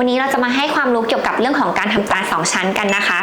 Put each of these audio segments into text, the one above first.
วันนี้เราจะมาให้ความรู้เกี่ยวกับเรื่องของการทำตาสองชั้นกันนะคะ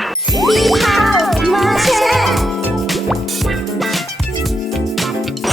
บีพาวมาแชร์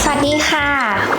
สวัสดีค่ะ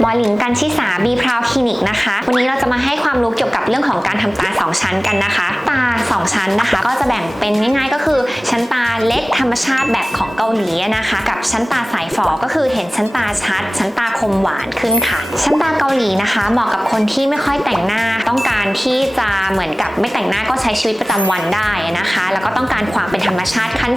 หมอหลิงกันชิสาบีพราวคลินิกนะคะ วันนี้เราจะมาให้ความรู้เกี่ยวกับเรื่องของการทำตา 2 ชั้นกันนะคะ ตา 2 ชั้นนะคะ ก็จะแบ่งเป็นง่าย ๆ ก็คือชั้นตา เล็กธรรมชาติแบบของเกาหลีนะคะ กับชั้นตาสายฝอก็คือเห็นชั้นตาชัด ชั้นตาคมหวานขึ้นค่ะ ชั้นตาเกาหลีนะคะเหมาะกับคนที่ไม่ค่อยแต่งหน้า ต้องการที่จะเหมือนกับไม่แต่งหน้าก็ใช้ชีวิตประจำวันได้นะคะ แล้วก็ต้องการความเป็นธรรมชาติขั้น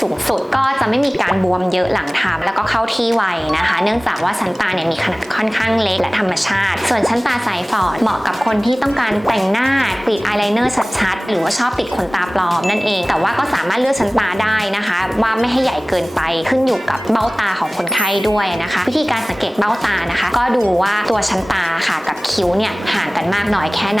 สูงสุด ก็จะไม่มีการบวมเยอะหลังทำแล้วก็เข้าที่ไวนะคะ เนื่องจากว่าชั้นตาเนี่ยมีขนาดค่อนข้างเล็กและธรรมชาติ ส่วนชั้นตาสายฝอดเหมาะกับคนที่ต้องการแต่งหน้ากรีดอายไลเนอร์ชัดๆหรือว่าชอบติดขนตาปลอมนั่นเอง แต่ว่าก็สามารถเลือกชั้นตาได้นะคะว่าไม่ให้ใหญ่เกินไปขึ้นอยู่กับเบ้าตาของคนไข้ด้วยนะคะ วิธีการสังเกตเบ้าตานะคะ ก็ดูว่าตัวชั้นตาค่ะกับคิ้วเนี่ยห่างกันมากน้อยแค่ไห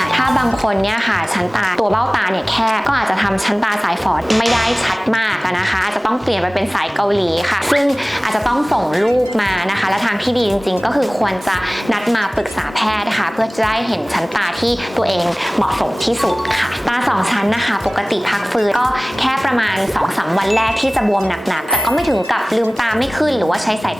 นถ้าบางคนเนี่ยค่ะชั้นตาตัวเบ้าตาเนี่ยแคบก็อาจจะทำชั้นตาสายฝอดไม่ได้ชัดมากนะคะอาจจะต้องเปลี่ยนไปเป็นสายเกาหลีค่ะ ซึ่งอาจจะต้องส่งรูปมานะคะ และทางที่ดีจริง ๆ ก็คือควรจะนัดมาปรึกษาแพทย์นะคะเพื่อจะได้เห็นชั้นตาที่ตัวเองเหมาะสมที่สุดค่ะ ตาสองชั้นนะคะ ปกติพักฟื้นก็แค่ประมาณ2-3วันแรกที่จะบวมหนักๆ แต่ก็ไม่ถึงกับลืมตาไม่ขึ้น หรือว่าใช้สาย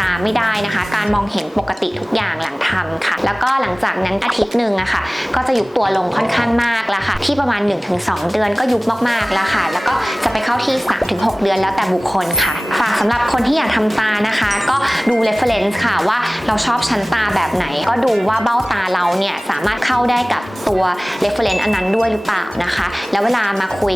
ตาไม่ได้นะคะ การมองเห็นปกติทุกอย่างหลังทำค่ะ แล้วก็หลังจากนั้นอาทิตย์หนึ่งอะค่ะ ก็จะยุบตัวลงค่อนข้างมากแล้วค่ะ ที่ประมาณ 1-2 เดือนก็ยุบมากๆแล้วค่ะ แล้วก็จะไปเข้าที่ 3-6 เดือนแล้วแต่บุคคลค่ะ ฝากสำหรับคนที่อยากทำตานะคะ ก็ดู reference ค่ะว่าเราชอบชั้นตาแบบไหน ก็ดูว่าเบ้าตาเราเนี่ยสามารถเข้าได้กับตัว reference อันนั้นด้วยหรือเปล่านะคะ แล้วเวลามาคุย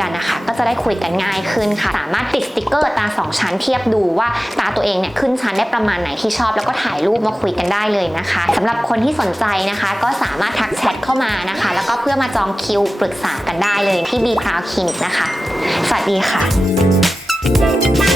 กันนะคะ ก็จะได้คุยกันง่ายขึ้นค่ะ สามารถติดติกเกอร์ตา 2 ชั้นเทียบดูว่าตาตัวเองเนี่ยขึ้นชั้นได้ประมาณไหนที่ชอบ แล้วก็ถ่ายรูปมาคุยกันได้เลยนะคะสำหรับคนที่สนใจนะคะ ก็สามารถทักแชทเข้ามานะคะ แล้วก็เพื่อมาจองคิวปรึกษากันได้เลยที่ B Proud Clinic นะคะ สวัสดีค่ะ